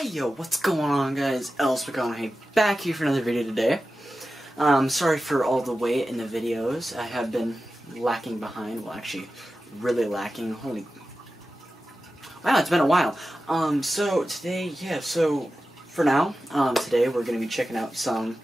Hey yo, what's going on guys? Ellis McConaughey back here for another video today. Um, sorry for all the wait in the videos. I have been lacking behind. Well, actually, really lacking. Holy... Wow, it's been a while. Um, so today, yeah, so for now, um, today we're going to be checking out some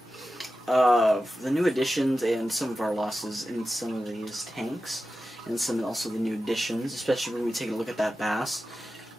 of the new additions and some of our losses in some of these tanks. And some also the new additions, especially when we take a look at that bass.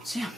So yeah.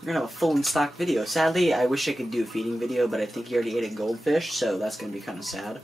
We're gonna have a full in stock video. Sadly, I wish I could do a feeding video, but I think he already ate a goldfish, so that's gonna be kind of sad.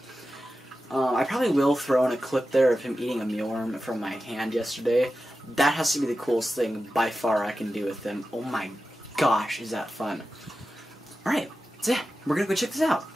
Um, I probably will throw in a clip there of him eating a mealworm from my hand yesterday. That has to be the coolest thing by far I can do with him. Oh my gosh, is that fun. Alright, so yeah, we're gonna go check this out.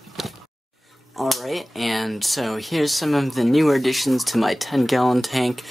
Alright, and so here's some of the newer additions to my 10 gallon tank.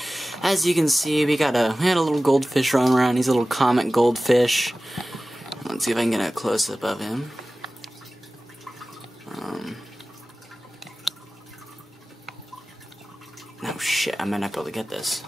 As you can see, we got a, we had a little goldfish running around. He's a little comet goldfish. Let's see if I can get a close-up of him. Um, no shit, I might not be able to get this.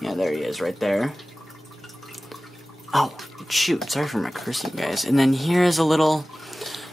Yeah, there he is, right there. Oh, shoot, sorry for my cursing, guys. And then here's a little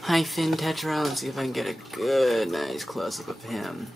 hyphen tetra. Let's see if I can get a good, nice close-up of him.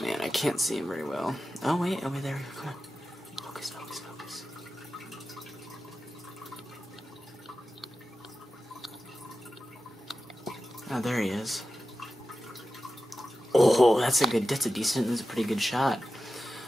Man, I can't see him very well. Oh wait, over there. Come on. Focus, focus, focus. Oh, there he is. Oh, that's a good, that's a decent, that's a pretty good shot.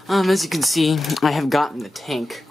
Um, as you can see, I have gotten the tank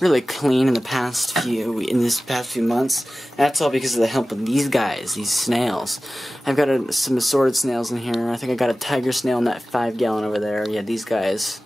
really clean in the past few in this past few months. That's all because of the help of these guys, these snails. I've got a, some assorted snails in here. I think I got a tiger snail in that five gallon over there. Yeah, these guys,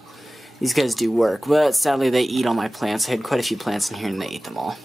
these guys do work. But sadly, they eat all my plants. I had quite a few plants in here, and they ate them all.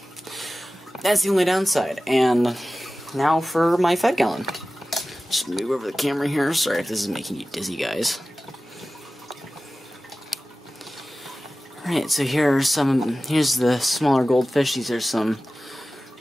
That's the only downside. And now for my five gallon. Just move over the camera here. Sorry if this is making you dizzy, guys. Alright, so here are some, here's the smaller goldfish, these are some,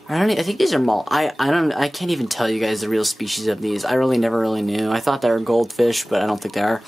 I don't, I think these are malt, I, I don't, I can't even tell you guys the real species of these, I really never really knew, I thought they were goldfish, but I don't think they are.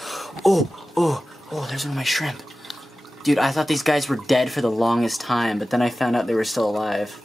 Oh, oh, oh, there's one of my shrimp. Dude, I thought these guys were dead for the longest time, but then I found out they were still alive.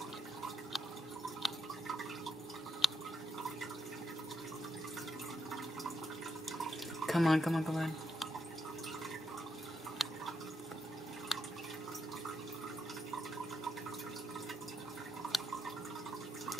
Come on, come on, come on.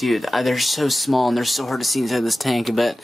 Dude, uh, they're so small and they're so hard to see inside this tank, but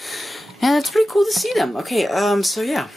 yeah, it's pretty cool to see them. Okay, um, so yeah,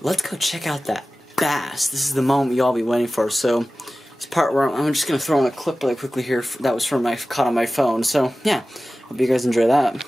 let's go check out that bass. This is the moment you all be waiting for. So it's part where I'm just gonna throw in a clip really quickly here. That was from my caught on my phone. So yeah, hope you guys enjoy that.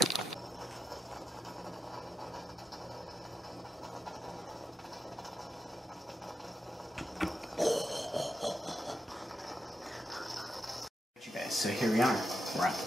So here we are. We're at the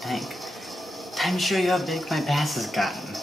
Time to show you how big my bass has gotten.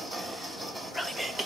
Really big.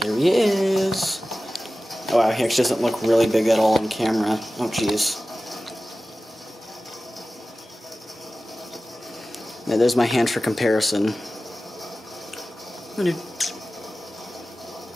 There he is. Oh wow, he actually doesn't look really big at all on camera. Oh jeez. There's my hand for comparison.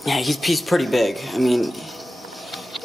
Yeah, he's, he's pretty big. I mean,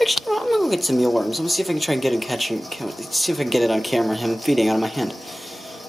Actually, I'm gonna go get some mealworms. I'm gonna see if I can try and get him catching. See if I can get it on camera. Him feeding out of my hand.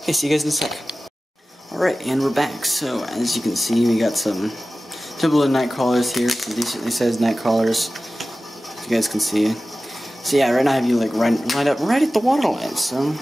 Okay, see you guys in a sec. All right, and we're back. So as you can see, we got some typical night crawlers here. Some decently sized night crawlers. You guys can see. So yeah, right now I have you like right, lined up right at the water line. So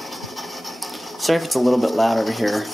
sorry if it's a little bit loud over here.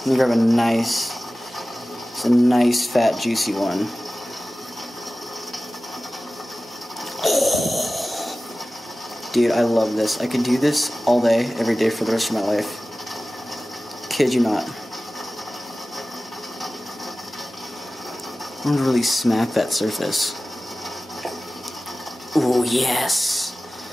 Let me grab a nice, it's a nice fat juicy one. Dude, I love this. I could do this all day, every day for the rest of my life. Kid you not. I'm gonna really smack that surface. Oh yes!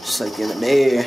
Just like the other day.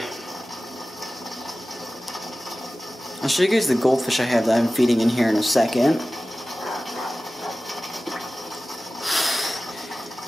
I'll show you guys the goldfish I have that I'm feeding in here in a second.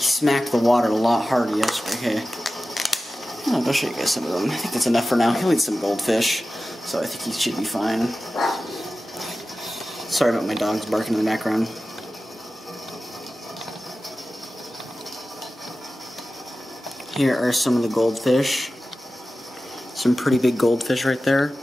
Smacked the water a lot harder yesterday. Okay. I'll show you guys some of them. I think that's enough for now. He'll eat some goldfish, so I think he should be fine. Sorry about my dogs barking in the background. Here are some of the goldfish. Some pretty big goldfish right there.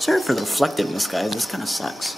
Sorry for the reflectiveness, guys. This kind of sucks.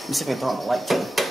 Let me see if I can throw on the light, too.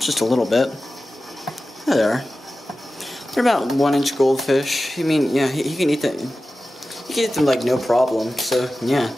Just a little bit. There they are. They're about one inch goldfish. I mean, yeah, you can eat them. You can eat them like no problem. So, yeah.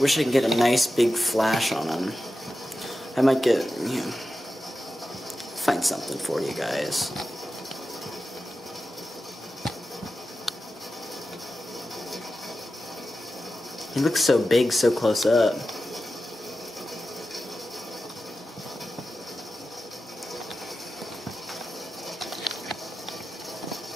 Wish I could get a nice big flash on them. I might get, you know, find something for you guys. He looks so big so close up.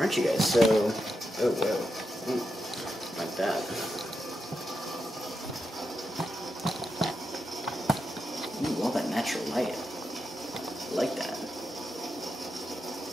Aren't you guys so... Oh, whoa. Ooh like that. Ooh, all that natural light. I like that.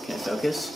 Can I focus?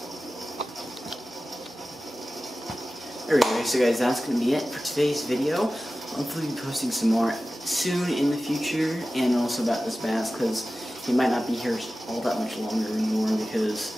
There we go. So guys, that's going to be it for today's video. Hopefully we'll be posting some more soon in the future, and also about this bass, because he might not be here all that much longer anymore, because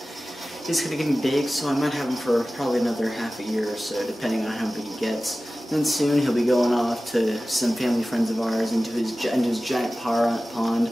He's to get big, so I might have him for probably another half a year or so, depending on how big he gets. Then soon he'll be going off to some family friends of ours into his into his giant pond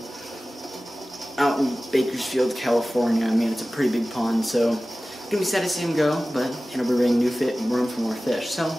out in Bakersfield, California. I mean, it's a pretty big pond, so it's gonna be sad to see him go, but it'll be bringing new fit and room for more fish. So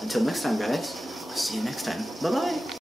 until next time, guys. I'll see you next time. Bye bye.